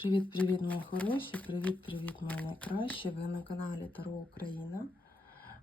Привіт-привіт, мої хороші! Привіт-привіт, мої найкращі! Ви на каналі Таро Україна.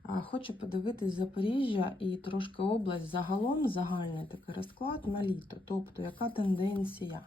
Хочу подивитись Запоріжжя і трошки область загалом загальний такий розклад на літо. Тобто, яка тенденція?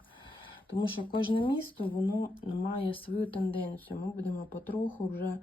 Тому що кожне місто воно має свою тенденцію. Ми будемо потроху вже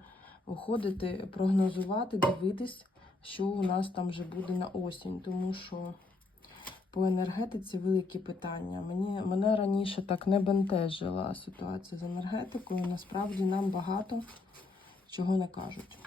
уходити, прогнозувати, дивитись, що у нас там вже буде на осінь. Тому що по енергетиці великі питання. Мені, мене раніше так не бентежила ситуація з енергетикою. Насправді нам багато чого не кажуть.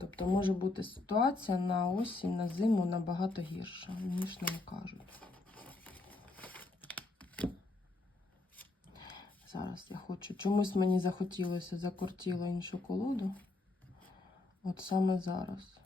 Тобто може бути ситуація на осінь, на зиму набагато гірша, ніж нам кажуть. Зараз я хочу. Чомусь мені захотілося, закортіло іншу колоду. От саме зараз.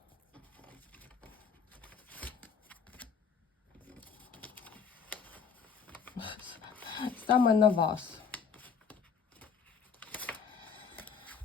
Саме на вас.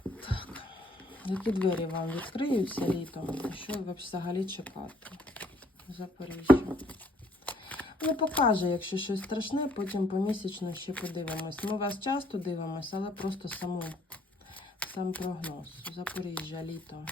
Так. Які двері вам відкриються літом? Що ви взагалі чекати? Запоріжжя. Не покаже, якщо щось страшне, потім помісячно ще подивимось. Ми вас часто дивимося, але просто саму, сам прогноз. Запоріжжя, літо.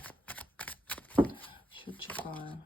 Що чекає?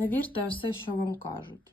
Не вірте все, що вам кажуть.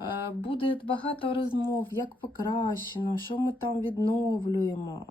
Е, Буде багато розмов, як покращено, що ми там відновлюємо.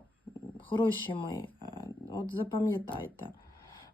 Хороші мої, е, от запам'ятайте,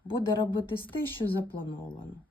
буде робитись те, що заплановано.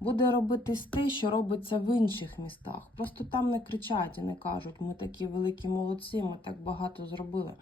Буде робитись те, що робиться в інших містах. Просто там не кричать і не кажуть, ми такі великі молодці, ми так багато зробили.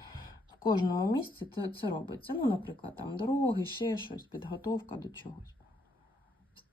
В кожному місці це робиться. Ну, наприклад, там дороги, ще щось, підготовка до чогось.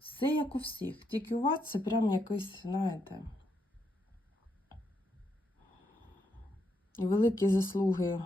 Все як у всіх. Тільки у вас це прям якийсь, знаєте, великі заслуги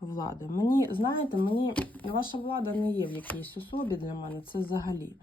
влади. Мені, знаєте, мені ваша влада не є в якійсь особі для мене, це взагалі.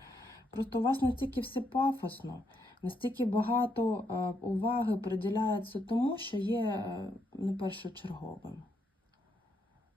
Просто у вас настільки все пафосно, настільки багато е, уваги приділяється тому, що є е, не першочерговим.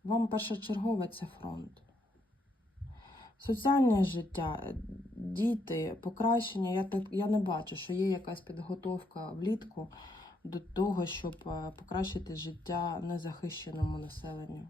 Вам першочергове це фронт. Соціальне життя, діти, покращення. Я так я не бачу, що є якась підготовка влітку до того, щоб е, покращити життя незахищеному населенню,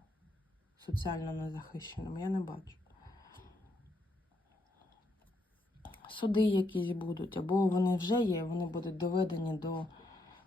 соціально незахищеному. Я не бачу. Суди якісь будуть, або вони вже є, вони будуть доведені до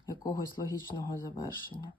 якогось логічного завершення.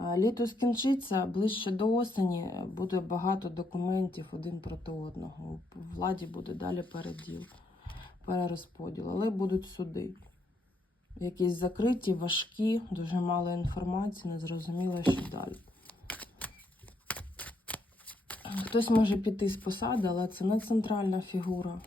Е, Літо скінчиться ближче до осені, буде багато документів один проти одного. У владі буде далі переділ, перерозподіл, але будуть суди. Якісь закриті, важкі, дуже мало інформації, незрозуміло, що далі. Хтось може піти з посади, але це не центральна фігура.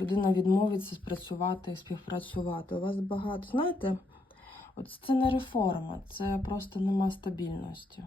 Людина відмовиться спрацювати, співпрацювати. У вас багато, знаєте, це не реформа, це просто нема стабільності.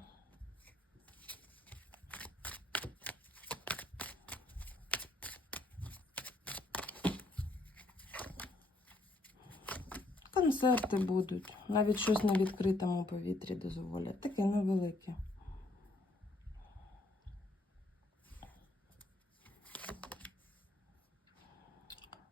Концерти будуть, навіть щось на відкритому повітрі дозволять. Таке невелике.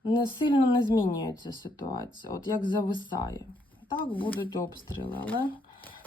Не сильно не змінюється ситуація, от як зависає. Так, будуть обстріли, але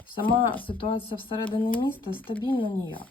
сама ситуація всередині міста стабільно ніяк.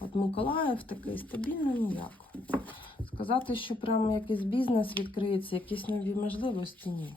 От Миколаїв такий стабільно ніяк. Сказати, що прямо якийсь бізнес відкриється, якісь нові можливості ні.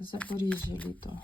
Запоріжжя літо.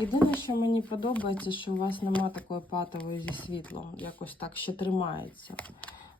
Єдине, що мені подобається, що у вас нема такої патової зі світлом, якось так ще тримається.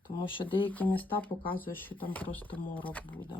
Тому що деякі міста показують, що там просто морок буде.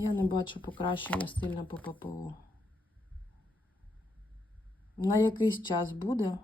Я не бачу покращення сильно по ППУ. На якийсь час буде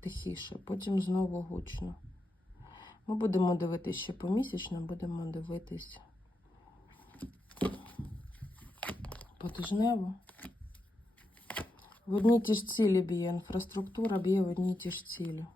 тихіше, потім знову гучно. Ми будемо дивитись ще помісячно, будемо дивитись потижнево. В одній ті ж цілі б'є, інфраструктура б'є в одній ті ж цілі.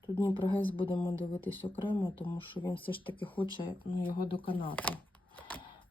Тут Дніпрогес будемо дивитись окремо, тому що він все ж таки хоче ну, його доконати.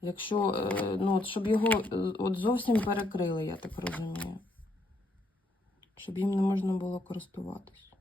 Якщо, е, ну, от, щоб його е, от зовсім перекрили, я так розумію. Щоб їм не можна було користуватись.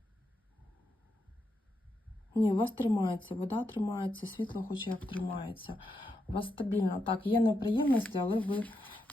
Ні, у вас тримається, вода тримається, світло хоч як тримається. У вас стабільно. Так, є неприємності, але ви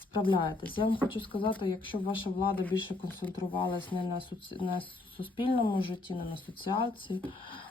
справляєтесь. Я вам хочу сказати, якщо б ваша влада більше концентрувалась не на, соці... на суспільному житті, не на соціальці,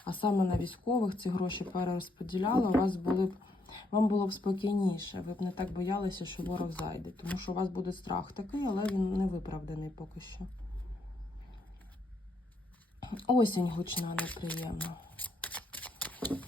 а саме на військових, ці гроші перерозподіляла, у вас були б вам було б спокійніше, ви б не так боялися, що ворог зайде. Тому що у вас буде страх такий, але він не виправданий поки що. Осінь гучна, неприємна.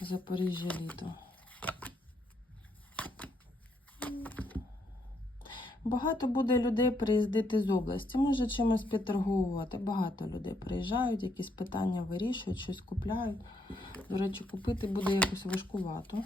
Запоріжжя літо. Багато буде людей приїздити з області, може чимось підторговувати. Багато людей приїжджають, якісь питання вирішують, щось купляють. До речі, купити буде якось важкувато.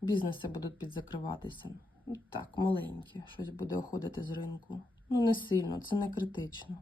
Бізнеси будуть підзакриватися. Ну, Так, маленькі, щось буде уходити з ринку. Ну, не сильно, це не критично.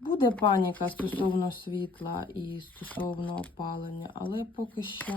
Буде паніка стосовно світла і стосовно опалення, але поки що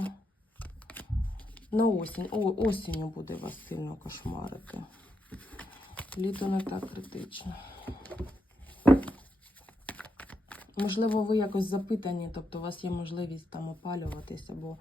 на осінь. О, осінню буде вас сильно кошмарити. Літо не так критично. Можливо, ви якось запитані, тобто у вас є можливість там опалюватись, або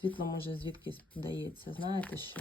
світло може звідкись подається. Знаєте що?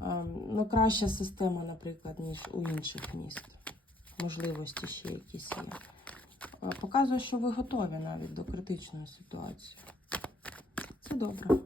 Ем, Ну, краща система, наприклад, ніж у інших міст. Можливості ще якісь є. Е, Показує, що ви готові навіть до критичної ситуації. Це добре.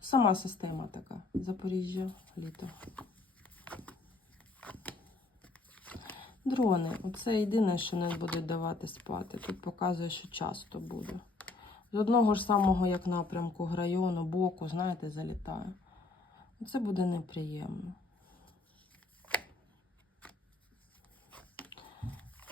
Сама система така. Запоріжжя, літо. Дрони. Оце єдине, що не буде давати спати. Тут показує, що часто буде. З одного ж самого, як напрямку, району, боку, знаєте, залітає. Це буде неприємно.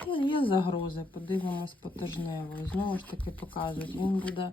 Є, є загрози, подивимось по тижневої. Знову ж таки показують, він буде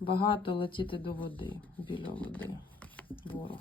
багато летіти до води, біля води. Ворог.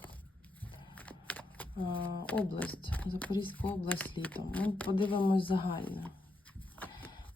Область, Запорізька область літом. Ми подивимось загальне.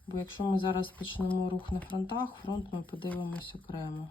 Бо якщо ми зараз почнемо рух на фронтах, фронт ми подивимось окремо.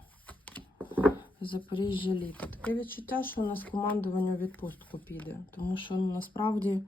Запоріжжя літо. Таке відчуття, що у нас командування у відпустку піде. Тому що ну, насправді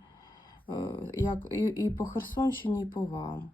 е, як і, по Херсонщині, і по вам.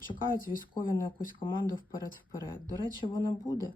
Чекають військові на якусь команду вперед-вперед. До речі, вона буде.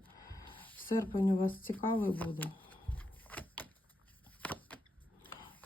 Серпень у вас цікавий буде.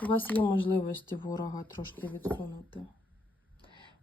У вас є можливості ворога трошки відсунути.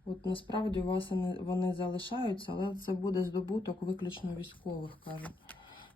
От насправді у вас вони, залишаються, але це буде здобуток виключно військових, кажуть.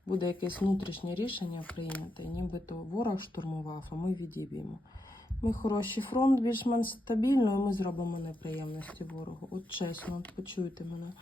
Буде якесь внутрішнє рішення прийняте, нібито ворог штурмував, а ми відіб'ємо. Ми хороший фронт, більш-менш стабільно, і ми зробимо неприємності ворогу. От чесно, от почуйте мене.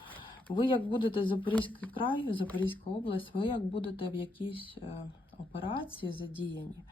Ви як будете Запорізький край, Запорізька область, ви як будете в якійсь е, операції задіяні,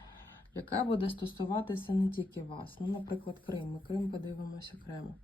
яка буде стосуватися не тільки вас. Ну, наприклад, Крим. Ми Крим подивимося окремо.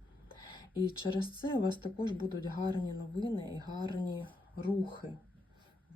І через це у вас також будуть гарні новини і гарні рухи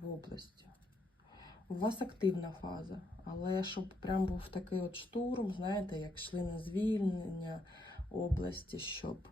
в області. У вас активна фаза, але щоб прям був такий от штурм, знаєте, як йшли на звільнення області, щоб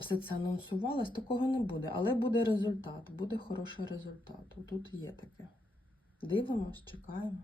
все це анонсувалось, такого не буде. Але буде результат, буде хороший результат. Тут є таке. Дивимось, чекаємо.